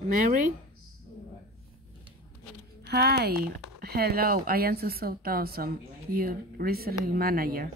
Mary? Hi, hello, I am Susan Thompson, your research manager.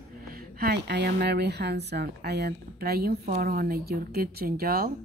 Hi, I am Mary Hanson. I am applying for on your kitchen job.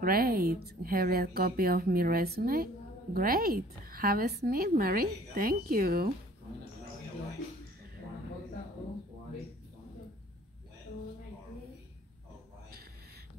Great. Is a copy of my resume. Great. Have a seat, Mary. Thank you.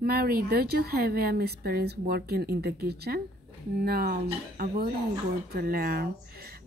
Mary, do you have any experience working in the kitchen? No, but I want to learn.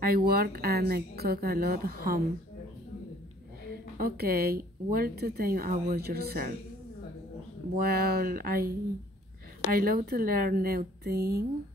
I work and I cook a lot at home. Okay, well to think about yourself. Well, I I love to learn new things.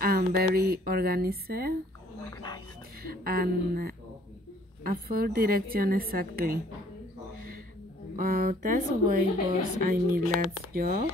I'm very organized and uh, a full direction exactly. That's why was I my last job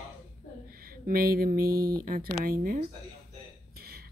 made me a trainer.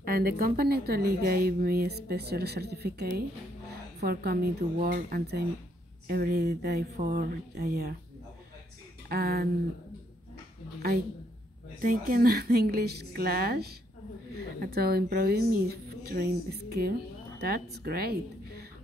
And the company actually gave me a special certificate for coming to work and time every day for a year. And I taken an English class. So improving my train skill. That's great.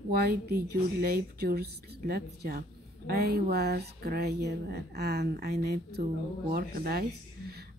Why did you leave your last job I was graduate and I need to work days.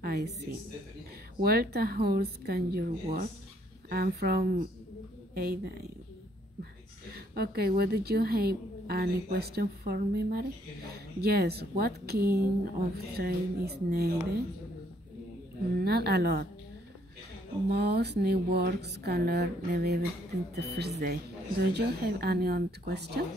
I see. What hours can you work? I'm from eight. Okay, what did you have any question for me, Mary? Yes, what kind of train is needed? Not a lot. Most new works can learn everything the first day. Do you have any other question?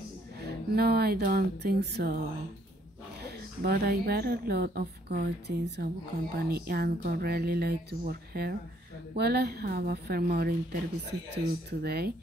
No, I don't think so. But I read a lot of good things of company and would really like to work here. Well, I have a few more interviews to today,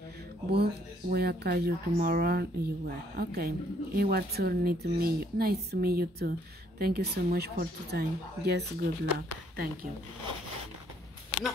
but we'll call you tomorrow you will. Okay, it was so nice to meet you. Nice to meet you too. Thank you so much for the time. Yes, good luck. Thank you. No.